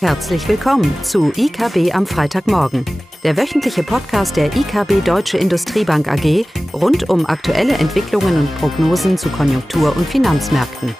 Herzlich willkommen zu IKB am Freitagmorgen, der wöchentliche Podcast der IKB Deutsche Industriebank AG rund um aktuelle Entwicklungen und Prognosen zu Konjunktur- und Finanzmärkten.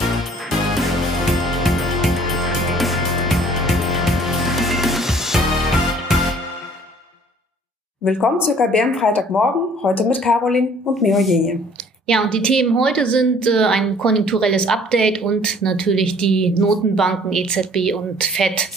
Willkommen zu IKB am Freitagmorgen, heute mit Caroline und mir Eugenie. Ja, und die Themen heute sind äh, ein konjunkturelles Update und natürlich die Notenbanken EZB und FED.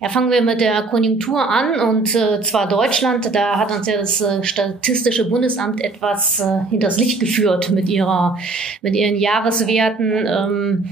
Ja, fangen wir mit der Konjunktur an und äh, zwar Deutschland. Da hat uns ja das äh, Statistische Bundesamt etwas äh, hinters Licht geführt mit ihrer mit ihren Jahreswerten. Ähm,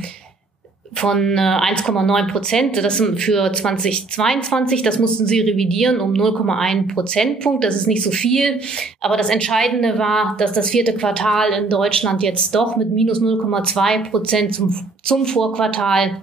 von 1,9 äh, Prozent. Das für 2022, das mussten sie revidieren um 0,1 Prozentpunkt. Das ist nicht so viel. Aber das Entscheidende war, dass das vierte Quartal in Deutschland jetzt doch mit minus 0,2 Prozent zum, zum Vorquartal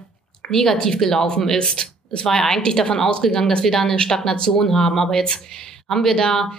negativ gelaufen ist. Es war ja eigentlich davon ausgegangen, dass wir da eine Stagnation haben. Aber jetzt haben wir da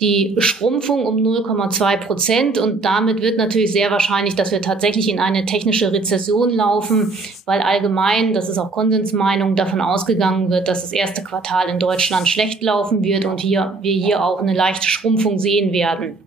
die Schrumpfung um 0,2 Prozent und damit wird natürlich sehr wahrscheinlich, dass wir tatsächlich in eine technische Rezession laufen, weil allgemein, das ist auch Konsensmeinung, davon ausgegangen wird, dass das erste Quartal in Deutschland schlecht laufen wird und hier, wir hier auch eine leichte Schrumpfung sehen werden.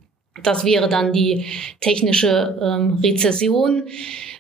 Das wäre dann die technische ähm, Rezession.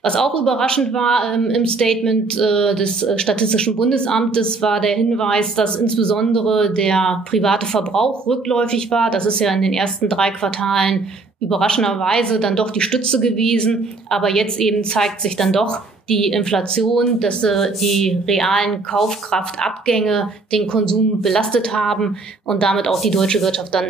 Was auch überraschend war ähm, im Statement äh, des äh, Statistischen Bundesamtes, war der Hinweis, dass insbesondere der private Verbrauch rückläufig war. Das ist ja in den ersten drei Quartalen überraschenderweise dann doch die Stütze gewesen. Aber jetzt eben zeigt sich dann doch die Inflation, dass äh, die realen Kaufkraftabgänge den Konsum belastet haben und damit auch die deutsche Wirtschaft dann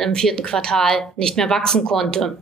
im vierten Quartal nicht mehr wachsen konnte.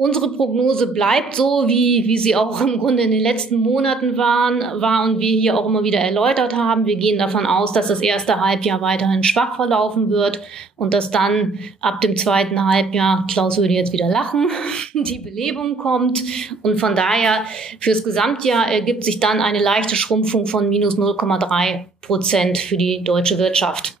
Unsere Prognose bleibt so, wie, wie sie auch im Grunde in den letzten Monaten waren, war und wir hier auch immer wieder erläutert haben. Wir gehen davon aus, dass das erste Halbjahr weiterhin schwach verlaufen wird und dass dann ab dem zweiten Halbjahr, Klaus würde jetzt wieder lachen, die Belebung kommt. Und von daher fürs Gesamtjahr ergibt sich dann eine leichte Schrumpfung von minus 0,3 Prozent für die deutsche Wirtschaft.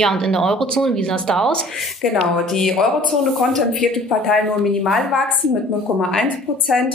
Ja, und in der Eurozone, wie sah es da aus? Genau, die Eurozone konnte im vierten Quartal nur minimal wachsen mit 0,1 Prozent.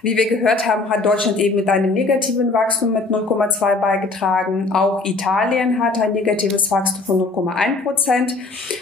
Wie wir gehört haben, hat Deutschland eben mit einem negativen Wachstum mit 0,2 beigetragen. Auch Italien hat ein negatives Wachstum von 0,1 Prozent.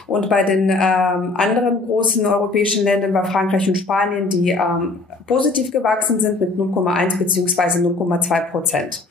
Und bei den ähm, anderen großen europäischen Ländern war Frankreich und Spanien, die ähm, positiv gewachsen sind mit 0,1 beziehungsweise 0,2 Prozent.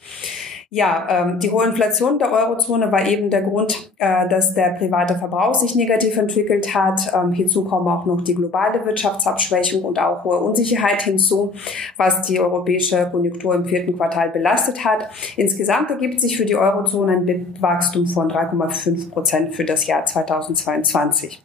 Ja, ähm, die hohe Inflation der Eurozone war eben der Grund, äh, dass der private Verbrauch sich negativ entwickelt hat. Ähm, hierzu kommen auch noch die globale Wirtschaftsabschwächung und auch hohe Unsicherheit hinzu, was die europäische Konjunktur im vierten Quartal belastet hat. Insgesamt ergibt sich für die Eurozone ein Wachstum von 3,5 Prozent für das Jahr 2022.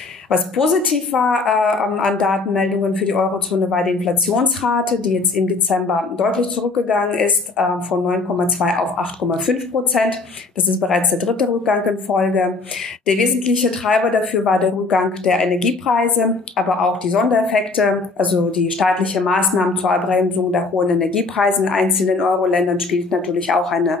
Was positiv war äh, an Datenmeldungen für die Eurozone war die Inflationsrate, die jetzt im Dezember deutlich zurückgegangen ist, äh, von 9,2 auf 8,5 Prozent. Das ist bereits der dritte Rückgang in Folge. Der wesentliche Treiber dafür war der Rückgang der Energiepreise, aber auch die Sondereffekte, also die staatliche Maßnahmen zur Abbremsung der hohen Energiepreise in einzelnen Euro-Ländern spielt natürlich auch eine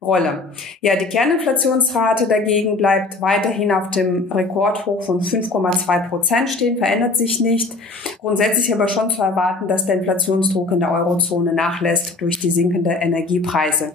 Rolle. Ja, die Kerninflationsrate dagegen bleibt weiterhin auf dem Rekordhoch von 5,2 2,2 Prozent stehen, verändert sich nicht. Grundsätzlich aber schon zu erwarten, dass der Inflationsdruck in der Eurozone nachlässt durch die sinkende Energiepreise.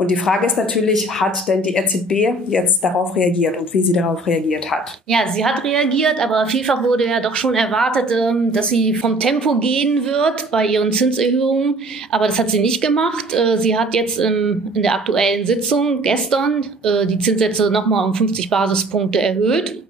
Und die Frage ist natürlich, hat denn die EZB jetzt darauf reagiert und wie sie darauf reagiert hat? Ja, sie hat reagiert, aber vielfach wurde ja doch schon erwartet, ähm, dass sie vom Tempo gehen wird bei ihren Zinserhöhungen. Aber das hat sie nicht gemacht. Äh, sie hat jetzt in der aktuellen Sitzung gestern äh, die Zinssätze nochmal um 50 Basispunkte erhöht.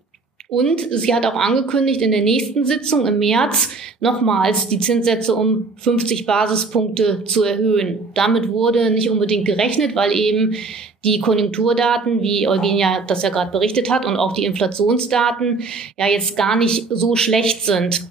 Und sie hat auch angekündigt, in der nächsten Sitzung im März nochmals die Zinssätze um 50 Basispunkte zu erhöhen. Damit wurde nicht unbedingt gerechnet, weil eben die Konjunkturdaten, wie Eugenia das ja gerade berichtet hat, und auch die Inflationsdaten ja jetzt gar nicht so schlecht sind.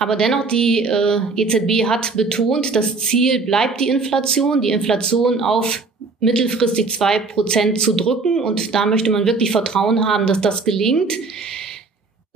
Aber dennoch, die äh, EZB hat betont, das Ziel bleibt die Inflation, die Inflation auf mittelfristig zwei Prozent zu drücken. Und da möchte man wirklich Vertrauen haben, dass das gelingt.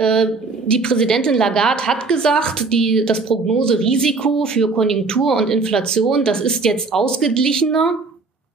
Äh, die Präsidentin Lagarde hat gesagt, die, das Prognoserisiko für Konjunktur und Inflation, das ist jetzt ausgeglichener.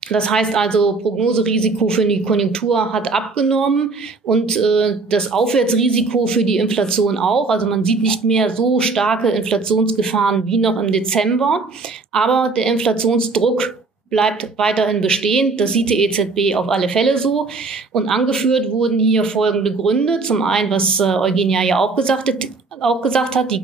Das heißt also, Prognoserisiko für die Konjunktur hat abgenommen und äh, das Aufwärtsrisiko für die Inflation auch. Also man sieht nicht mehr so starke Inflationsgefahren wie noch im Dezember. Aber der Inflationsdruck bleibt weiterhin bestehen. Das sieht die EZB auf alle Fälle so. Und angeführt wurden hier folgende Gründe. Zum einen, was äh, Eugenia ja auch gesagt, hat, auch gesagt hat, die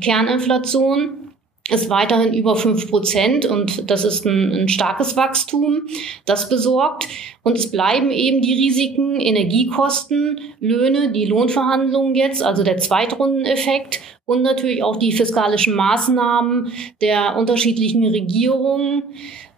Kerninflation ist weiterhin über fünf Prozent und das ist ein, ein, starkes Wachstum, das besorgt. Und es bleiben eben die Risiken, Energiekosten, Löhne, die Lohnverhandlungen jetzt, also der Zweitrundeneffekt und natürlich auch die fiskalischen Maßnahmen der unterschiedlichen Regierungen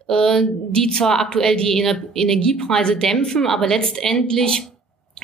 die zwar aktuell die Energiepreise dämpfen, aber letztendlich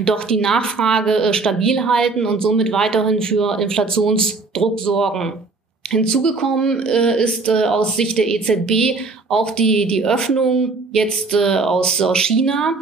doch die Nachfrage äh, stabil halten und somit weiterhin für Inflationsdruck sorgen. Hinzugekommen äh, ist äh, aus Sicht der EZB auch die, die Öffnung jetzt äh, aus China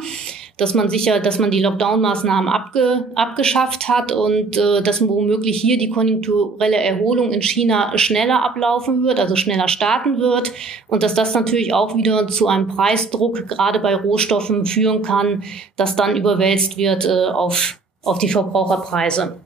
dass man sicher, dass man die Lockdown-Maßnahmen abge, abgeschafft hat und äh, dass womöglich hier die konjunkturelle Erholung in China schneller ablaufen wird, also schneller starten wird und dass das natürlich auch wieder zu einem Preisdruck gerade bei Rohstoffen führen kann, das dann überwälzt wird äh, auf, auf die Verbraucherpreise.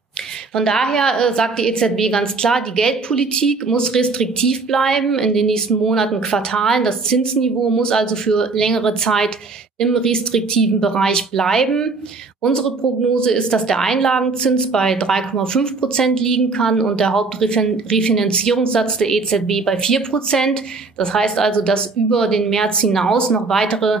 Von daher äh, sagt die EZB ganz klar, die Geldpolitik muss restriktiv bleiben in den nächsten Monaten, Quartalen. Das Zinsniveau muss also für längere Zeit im restriktiven Bereich bleiben. Unsere Prognose ist, dass der Einlagenzins bei 3,5 Prozent liegen kann und der Hauptrefinanzierungssatz der EZB bei 4 Prozent. Das heißt also, dass über den März hinaus noch weitere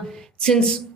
Zins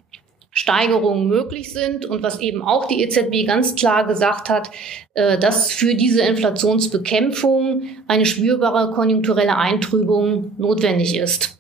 Steigerungen möglich sind und was eben auch die EZB ganz klar gesagt hat, äh, dass für diese Inflationsbekämpfung eine spürbare konjunkturelle Eintrübung notwendig ist.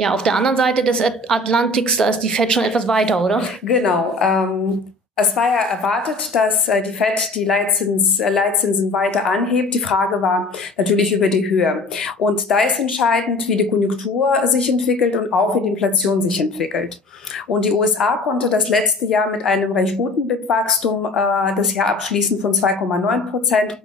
Ja, auf der anderen Seite des Atlantiks, da ist die Fed schon etwas weiter, oder? Genau. Ähm es war ja erwartet, dass äh, die FED die Leitzins, äh, Leitzinsen weiter anhebt. Die Frage war natürlich über die Höhe. Und da ist entscheidend, wie die Konjunktur sich entwickelt und auch wie die Inflation sich entwickelt. Und die USA konnte das letzte Jahr mit einem recht guten BIP-Wachstum äh, das Jahr abschließen von 2,9 Prozent.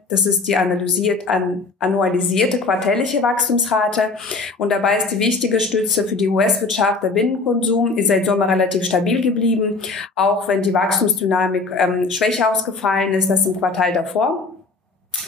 Das ist die analysiert, an, annualisierte quartälliche Wachstumsrate. Und dabei ist die wichtige Stütze für die US-Wirtschaft der Binnenkonsum, ist seit Sommer relativ stabil geblieben, auch wenn die Wachstumsdynamik Dynamik ähm, schwächer ausgefallen ist als im Quartal davor.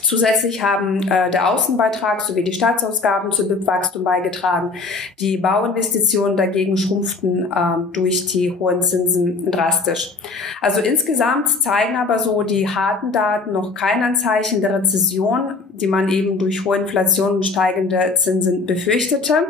Zusätzlich haben äh, der Außenbeitrag sowie die Staatsausgaben zu BIP-Wachstum beigetragen. Die Bauinvestitionen dagegen schrumpften äh, durch die hohen Zinsen drastisch. Also insgesamt zeigen aber so die harten Daten noch kein Anzeichen der Rezession, die man eben durch hohe Inflation und steigende Zinsen befürchtete.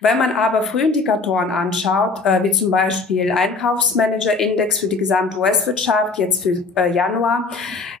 Wenn man aber Frühindikatoren anschaut, äh, wie zum Beispiel Einkaufsmanager-Index für die gesamte US-Wirtschaft, jetzt für äh, Januar,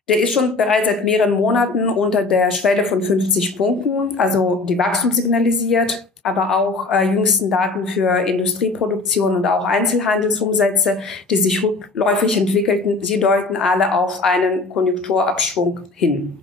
der ist schon bereits seit mehreren Monaten unter der Schwelle von 50 Punkten, also die Wachstum signalisiert, aber auch äh, jüngsten Daten für Industrieproduktion und auch Einzelhandelsumsätze, die sich rückläufig entwickelten, sie deuten alle auf einen Konjunkturabschwung hin.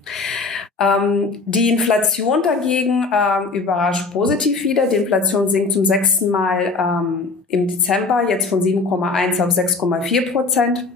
Ähm, die Inflation dagegen ähm, überrascht positiv wieder. Die Inflation sinkt zum sechsten Mal ähm, im Dezember, jetzt von 7,1 auf 6,4 Prozent.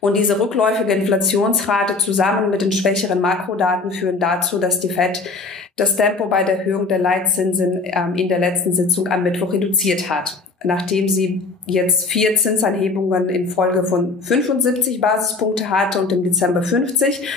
Und diese rückläufige Inflationsrate zusammen mit den schwächeren Makrodaten führen dazu, dass die Fed das Tempo bei der Erhöhung der Leitzinsen ähm, in der letzten Sitzung am Mittwoch reduziert hat. Nachdem sie jetzt vier Zinsanhebungen in Folge von 75 Basispunkte hatte und im Dezember 50,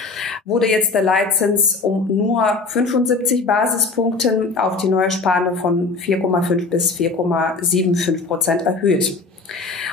wurde jetzt der Leitzins um nur 75 Basispunkte auf die neue Spanne von 4,5 bis 4,75 Prozent erhöht.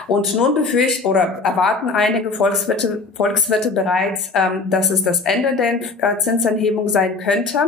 Und nun befürchten oder erwarten einige Volkswirte, Volkswirte bereits, ähm, dass es das Ende der äh, Zinsanhebung sein könnte.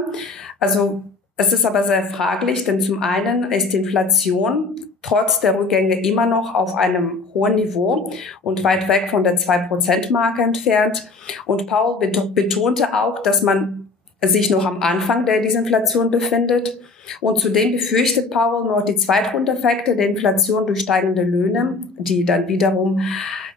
Also es ist aber sehr fraglich, denn zum einen ist die Inflation trotz der Rückgänge immer noch auf einem hohen Niveau und weit weg von der 2%-Marke entfernt. Und Paul betonte auch, dass man sich noch am Anfang der Disinflation befindet und zudem befürchtet Powell noch die Zweitrundeffekte der Inflation durch steigende Löhne, die dann wiederum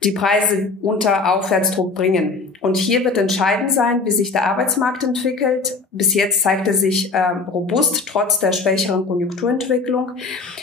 die Preise unter Aufwärtsdruck bringen. Und hier wird entscheidend sein, wie sich der Arbeitsmarkt entwickelt. Bis jetzt zeigt er sich äh, robust, trotz der schwächeren Konjunkturentwicklung.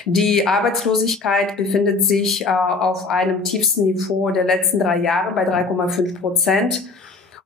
Die Arbeitslosigkeit befindet sich äh, auf einem tiefsten Niveau der letzten drei Jahre bei 3,5 Prozent.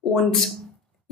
Und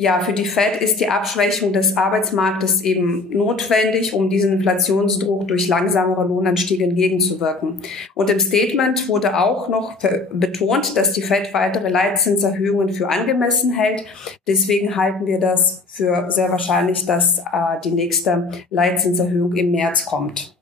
ja, für die Fed ist die Abschwächung des Arbeitsmarktes eben notwendig, um diesen Inflationsdruck durch langsamere Lohnanstiege entgegenzuwirken. Und im Statement wurde auch noch betont, dass die Fed weitere Leitzinserhöhungen für angemessen hält. Deswegen halten wir das für sehr wahrscheinlich, dass äh, die nächste Leitzinserhöhung im März kommt.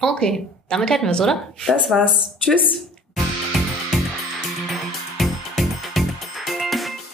Okay, damit hätten wir es, oder? Das war's. Tschüss.